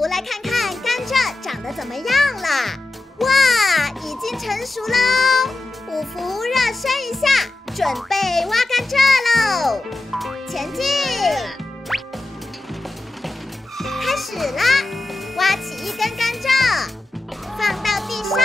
福来看看甘蔗长得怎么样了？哇，已经成熟喽！五福热身一下，准备挖甘蔗喽！前进，开始啦！挖起一根甘蔗，放到地上。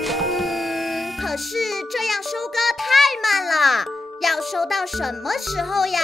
嗯，可是这样收割太慢了，要收到什么时候呀？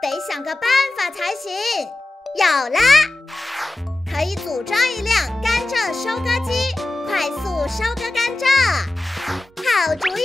得想个办法才行。有啦，可以组装一辆甘蔗收割机，快速收割甘蔗。好主意，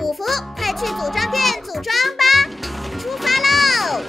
五福，快去组装店组装吧！出发喽！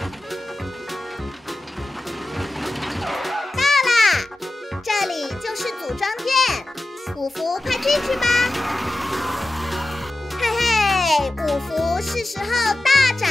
到啦，这里就是组装店，五福，快进去吧！嘿嘿，五福，是时候大展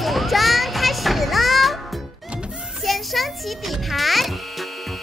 组装开始喽。先升起底盘，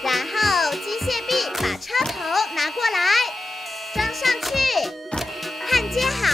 然后机械臂把车头拿过来，装上去，焊接好，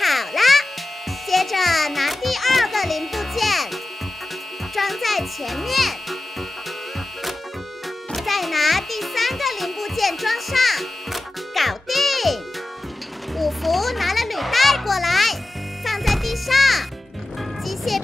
好啦。接着拿第二个零部件装在前面，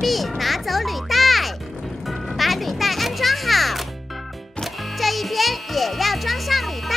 臂拿走履带，把履带安装好。这一边也要装上履带。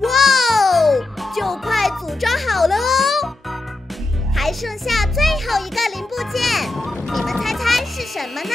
哇哦，就快组装好了哦！还剩下最后一个零部件，你们猜猜是什么呢？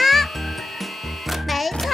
没错，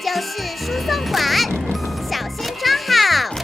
就是输送管。小心装好，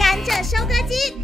甘蔗收割机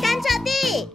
甘蔗地，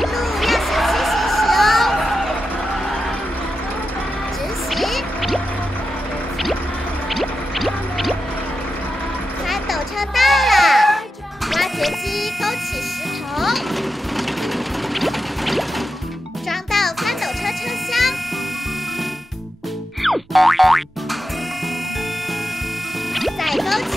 Manu!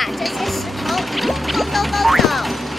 把这些石头通通都勾走，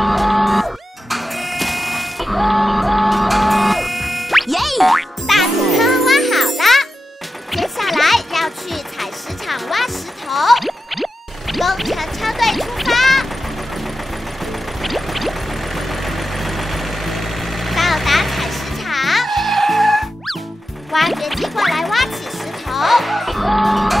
挖掘机过来挖起石头。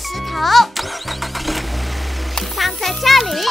石头放在这里。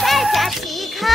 再夹起一颗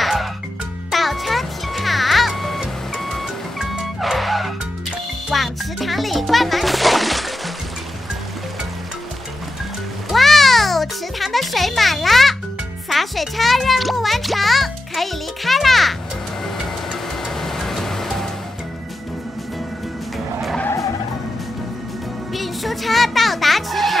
车到达池塘。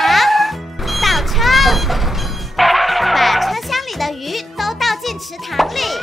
倒车。把车厢里的鱼都倒进池塘里。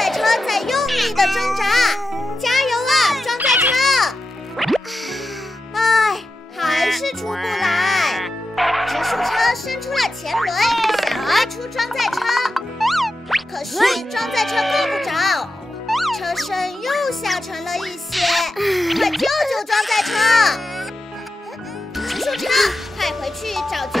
去找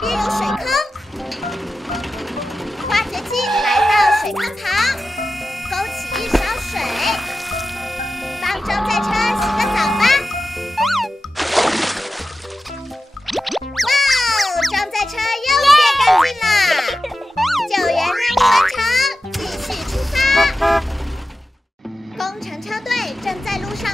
边有水坑，挖掘机来到水坑旁。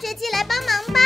挖掘机来帮忙吧。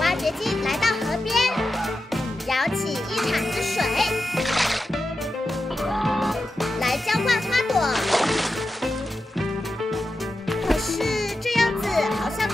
挖掘机来到河边舀起一铲子水来浇灌花朵。可是这样子好像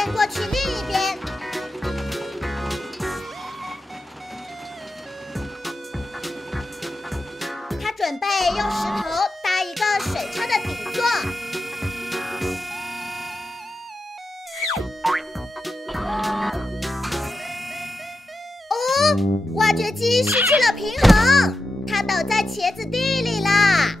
挖掘机失去了平衡它倒在茄子地里了。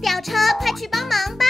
吊车快去帮忙吧。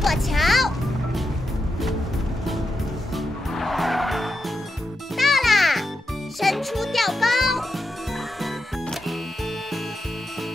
过桥。到啦伸出吊钩。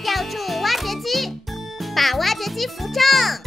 吊住挖掘机把挖掘机扶正。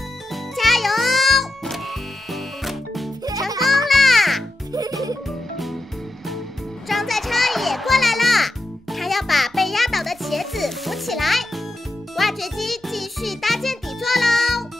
鞋子浮起来挖掘机继续搭建底座喽。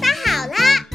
搭好啦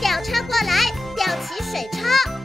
吊车过来吊起水车。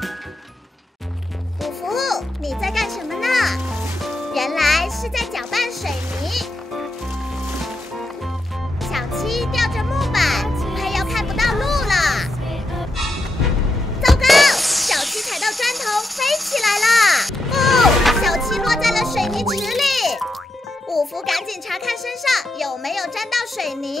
福赶紧查看身上有没有沾到水泥。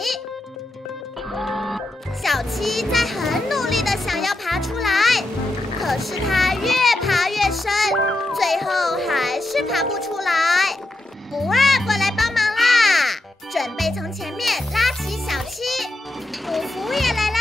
小七在很努力的想要爬出来，可是他越爬越深，最后还是爬不出来。不二过来帮忙啦，准备从前面拉起小七。五福也来啦，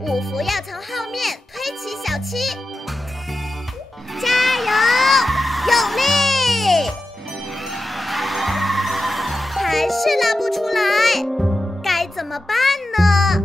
五福要从后面推起小七。加油，用力！还是拉不出来，该怎么办呢？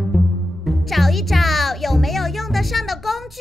找一找有没有用得上的工具。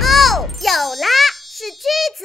哦，有啦，是锯子。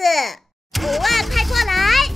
五万，快过来，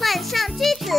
换上锯子，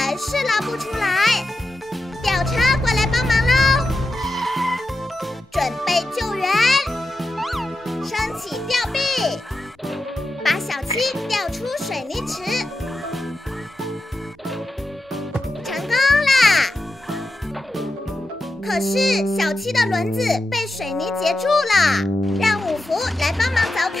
可是小七的轮子被水泥截住了，让五福来帮忙凿开。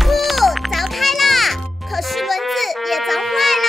不，凿开啦！可是轮子也凿坏了。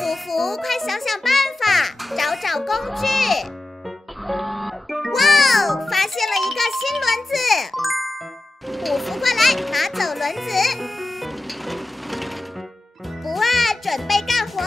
五福，快想想办法，找找工具。哇哦！发现了一个新轮子，五福过来拿走轮子。不二准备干活，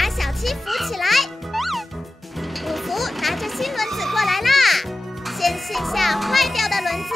把小七扶起来。五福拿着新轮子过来啦，先卸下坏掉的轮子，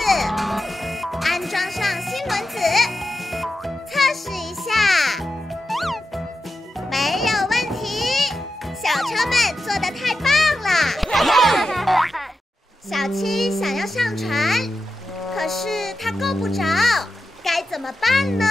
安装上新轮子，测试一下，没有问题。小车们做的太棒了！小七想要上船，可是他够不着，该怎么办呢？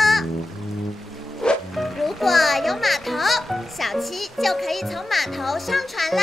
如果有码头，小七就可以从码头上船啦。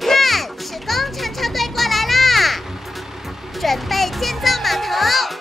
看，是工程车队过来啦，准备建造码头。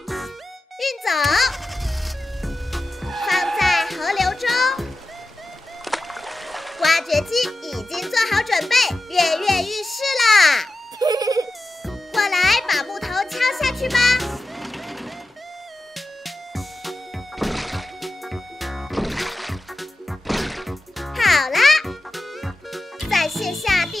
卸下第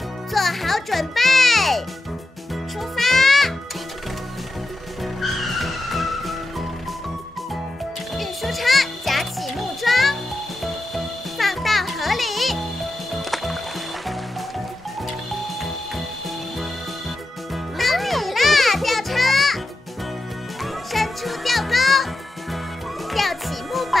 木板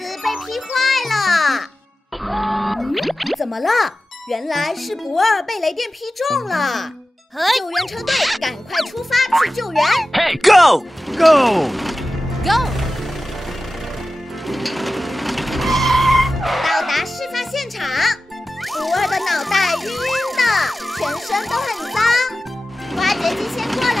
身都很脏。挖掘机先过来。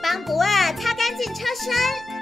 帮不二擦干净车身。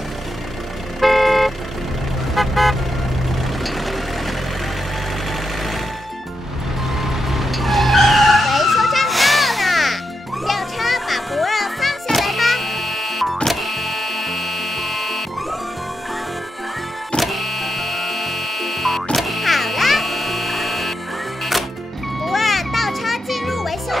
维修站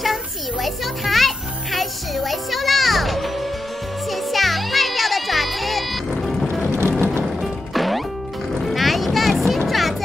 升起维修台开始维修喽。卸下坏掉的爪子。拿一个新爪子。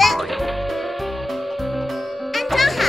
安装好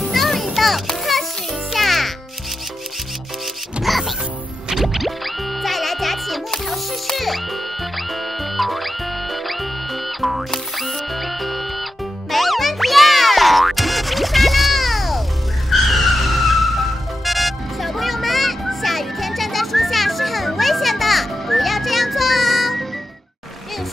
动一动测试一下。再来夹起木头试试。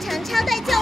长超队救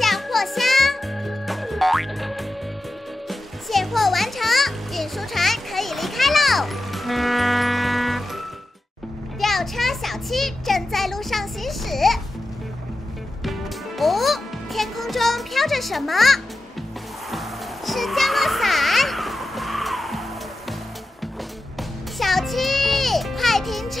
停车！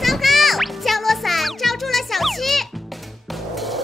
糟糕，降落伞罩住了小七。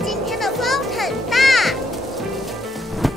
今天的风很大，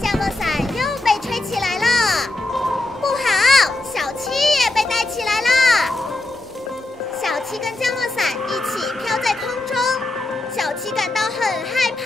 降落伞又被吹起来了。不好，小七也被带起来了。小七跟降落伞一起飘在空中，小七感到很害怕。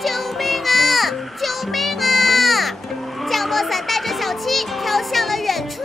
救命啊！救命！降落伞带着小七飘向了远处。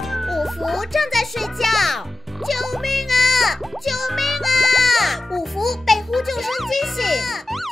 五福正在睡觉，救命啊！救命啊！五福被呼救声惊醒，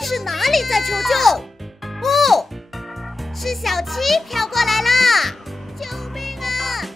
是哪里在求救？哦，是小七飘过来了！救命啊！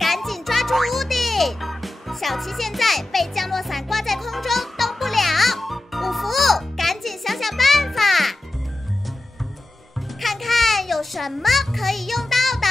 赶紧抓住屋顶！小七现在被降落伞挂在空中，动不了。五福，看看有什么可以用到的。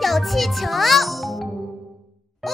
有气球。哦，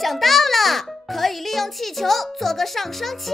想到了，可以利用气球做个上升器，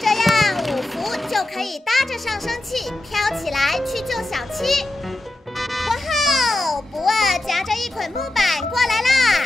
这样五福就可以搭着上升器飘起来去救小七。哇吼！不二夹着一捆木板过来啦，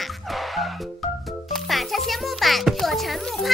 把这些木板做成木框，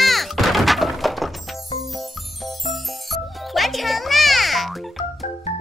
完成啦！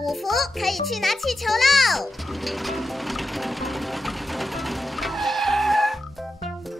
五福可以去拿气球喽。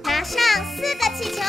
拿上四个气球，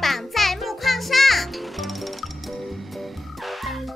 绑在木框上。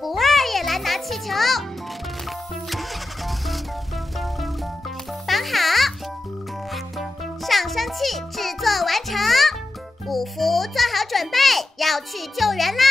不二也来拿气球，绑好，上升器制作完成。五福做好准备，要去救援啦！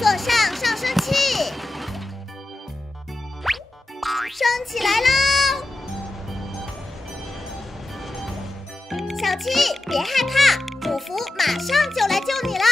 坐上上升器。升起来喽！小七，别害怕，五福马上就来救你了。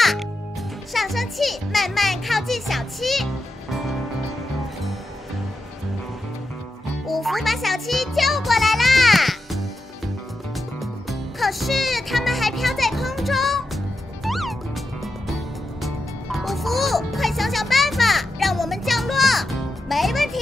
上升器慢慢靠近小七，五福把小七救过来啦。是他们还飘在空中，五福，快想想办法，让我们降落。没问题。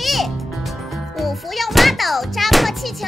五福用挖斗扎破气球，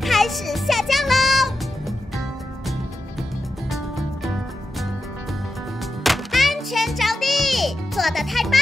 开始下降喽！安全着地，做的太棒